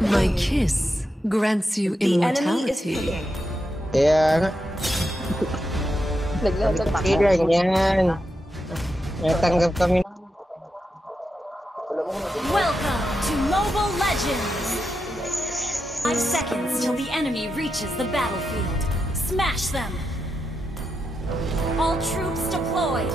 My kiss grants you The immortality. Yeah. Kaya. Kaya ganyan. Natanggap kami. Welcome to Mobile Legends! Five seconds till the enemy reaches the battlefield. Smash them! All troops deployed!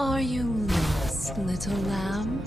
Are you lost, little lamb?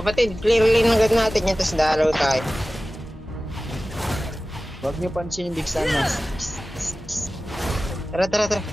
Kapatid, clear lane agad natin yan, tapos dalaw tayo. Huwag niyo pansin yung Big Sun Mas. Tara, tara, tara.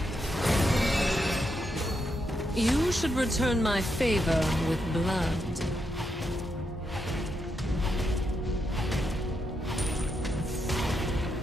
You should return my favor with blood.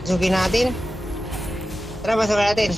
Suki natin. Tara, pasukin natin.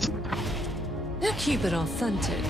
Keep it authentic.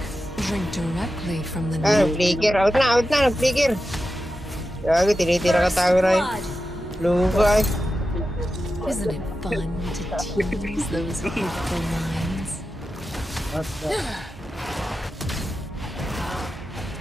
Drink directly from the Ah, Nile. flicker. Out na, out na, flicker. Gago, tinitira ka First tayo rin. blood! Lugay. Isn't it fun to tease those hopeful minds?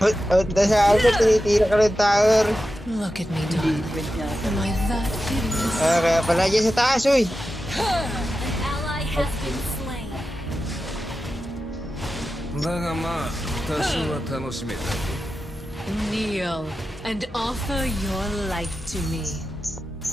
Out, out na sa ako, tinitira ka ng tower. Look at me, darling. Am I that hideous? Ah, kaya pala dyan sa taas, uy. An ally has been slain. だがまあ多少は楽しめた Kneel and offer your life to me.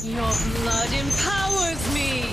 Your blood empowers me.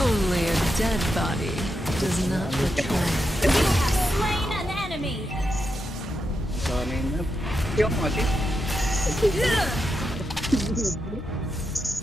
Only a dead body does not betray. You have slain an enemy! Sorry na. Yung kasi.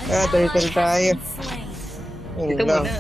Ah, ally tuloy-tuloy has tayo. been slain. Yun Ito lang. muna.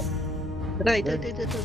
Ito, ito, ito. ito.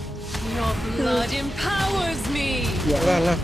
Your blood empowers me. Wala na.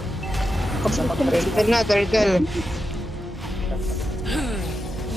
Turtle na, turtle.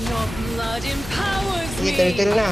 Your blood empowers Sige, me. turtle na.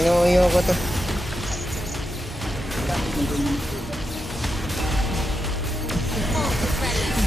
Inuuyo ko to.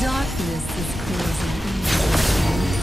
Darkness is closing in.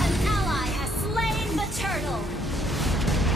An ally has slain the turtle!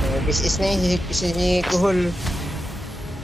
Uh, Bis-is na yun, si, si, si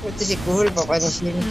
Kuhol. Ito si Kuhol, papanisin. Look,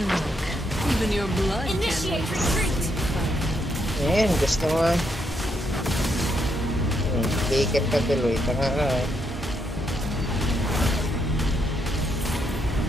even your blood Initiate retreat! Ayan, gusto mo ah. Hmm, Baker ka tuloy, tanga ka ah.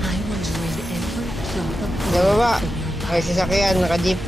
I will drain every drop of Sa blood baba, from your may sasakyan, naka-jeep.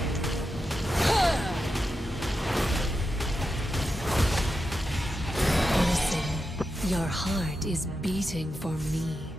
Your heart is beating for me.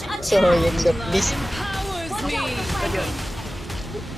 So, yun the beast.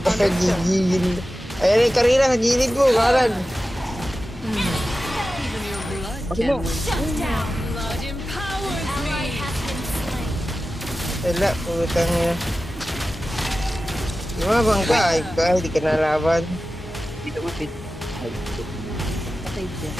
Baka gigigil. Ayan yung karina sa mo, karan. Bakit mo? Wala, putang nga. Lumabang ka, ay ka, hindi ka nalaban. Dito mo, Pete. Patay siya.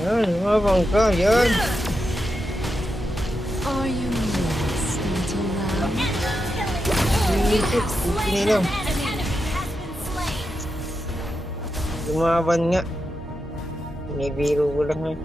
Yan, lumabang ka, yan. Yeah. Enemy! An enemy has been slain! Lumaban nga. Binibiro ko lang eh.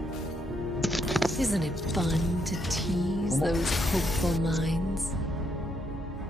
Isn't it fun to tease those hopeful minds?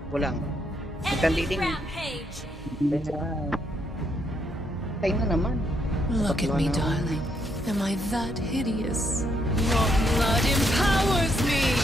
Walang. Enemy Magkanditing. rampage! Patay na naman. Look at me, darling. Am I that hideous? Your blood empowers me.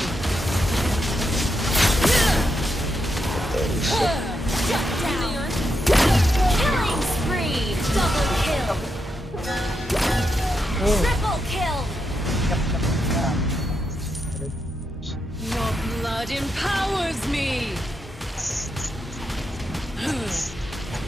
Triple kill! Your blood empowers me.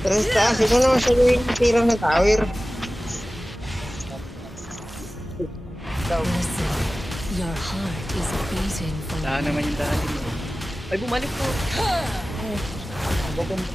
Pero sa taas, ito naman siya yung tirang na tower. Your heart is beating for me. naman yung dahil mo? Ay, bumalik po. Ang.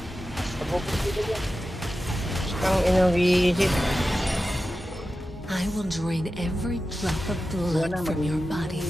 I will drain every drop of blood from your body.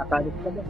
Akalit ka ba?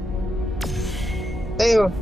Tayo,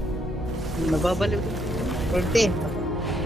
Mababaliw. ulti.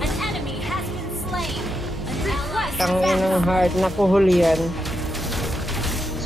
An enemy has been slain. An ally has been inang heart na kuhol.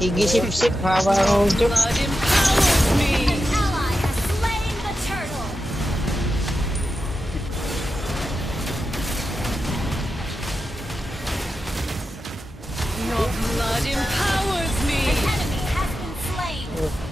Sige, sip-sip, hawak ang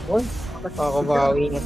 Uy, makakabawi na.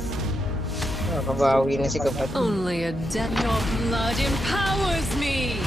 Makakabawi na si kapatid. Only a death. Your blood empowers me.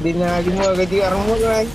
Dinali mo agad yung armor ay.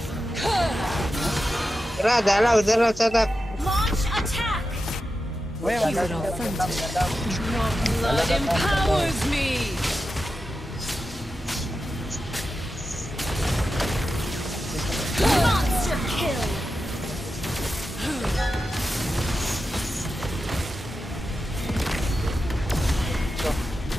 Tara, dalaw, dalaw. Launch attack. Your blood empowers me.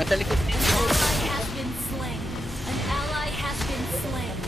Natalikod niya.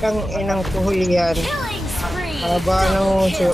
Kang inang kuhuli yan. Haba na mo siya.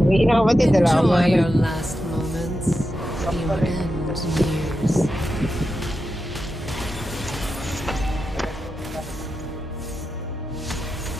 Uwi na kapatid, dalawa your last moments. Your end nears.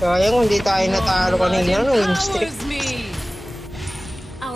Sayang, hindi tayo natalo kanina. Ano, win streak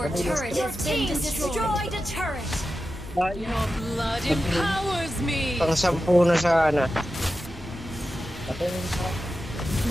empowers me. Our turret has been destroyed. a turret. Your blood empowers me. Pang sampu na sana.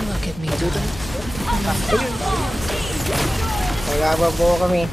Look at me. Kaya ba po kami?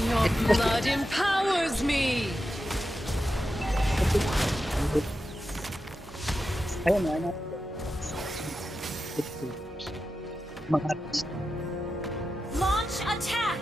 Your blood empowers me. Ayun, ano. Mga Launch attack.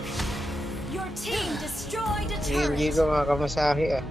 Your team destroyed a Hindi turret. ko makakamasahe ah.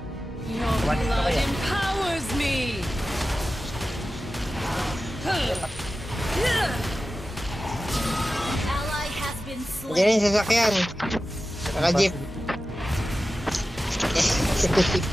Your blood empowers me. Ally has been Hindi slain. yung sasakyan. Naka-jeep.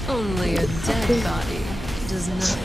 Only a dead body does not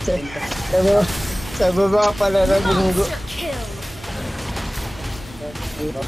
betray. sa, baba, sa baba pala na bunggo. Monster kill. Look,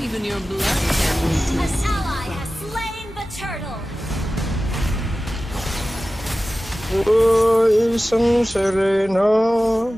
even your blood can't wait An ally has slain the turtle. Oh, isang sereno.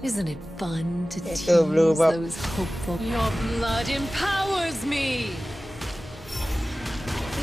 Isn't it fun to Ito, tease those hopeful? Your blood empowers me.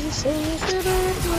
Isang sereno.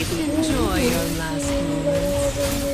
Enjoy your last moments.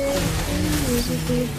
Legendary.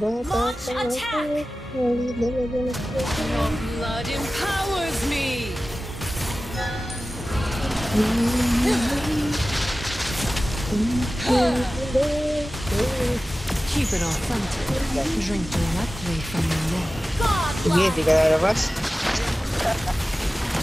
Launch attack. Your blood empowers me. Keep it authentic. Drink directly from the neck. Sige, Godlike. di ka lalabas.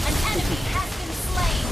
An enemy has been slain.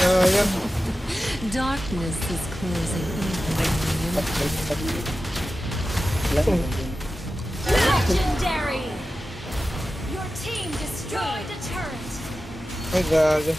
Uh, oh, yun. Darkness is closing in on the Legendary. Your team destroyed a turret. Ay, gago.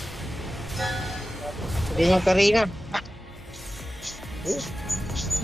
Hindi yung Karina.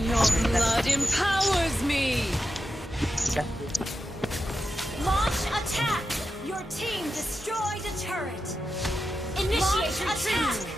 Your blood empowers me. Launch attack. Your team destroyed a turret. Initiate attack.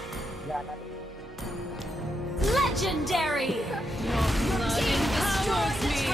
Legendary. Your blood empowers me.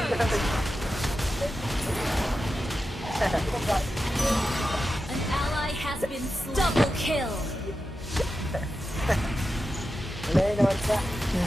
An ally has been slain. Double kill.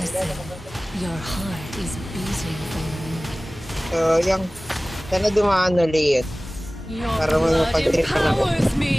Listen, your heart is beating for me. Oh, yung... Sana dumaan ulit. Your Para blood mapag-trip ka na. empowers me.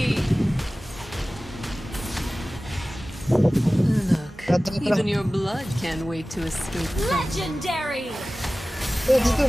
Even your blood can't wait to escape. Legendary.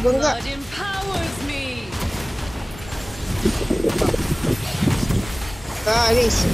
Blood empowers me. Kaalis.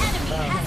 Enemy has.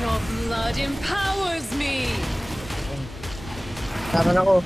Your blood empowers me. Tama na ko.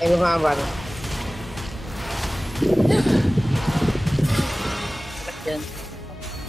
Ay lumaban.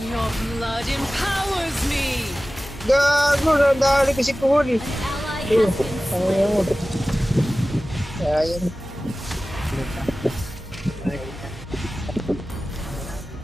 Your blood empowers me. Gago, nadali ko si Kuhol. An ally has been Ano yun? Sayang.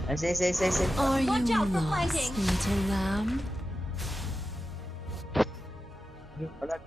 Ay, say, say, say, say. Are Watch you out for lost, little lamb? Wala.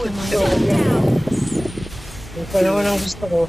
Yung pa naman ang gusto ko.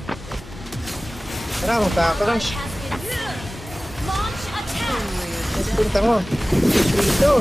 Tara, magkaka lang siya. Punta mo. Dito.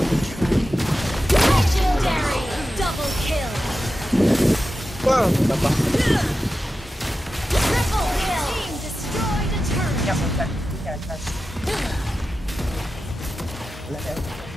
Wow, punta pa. Yeah, okay. Yeah, that's... Wala tayo.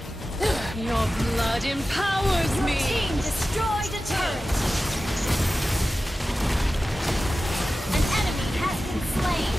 Your blood empowers Your me! Team turret! An enemy has been slain!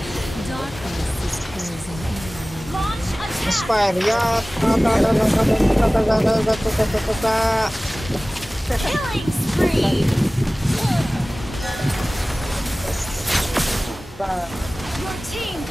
Darkness is closing in. Killing spree! Your team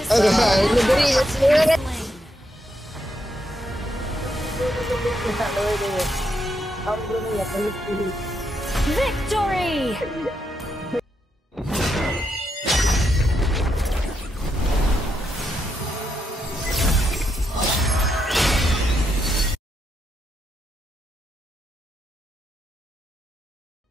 Victory!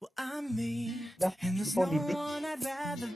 Well, I'm me, and there's no one I'd rather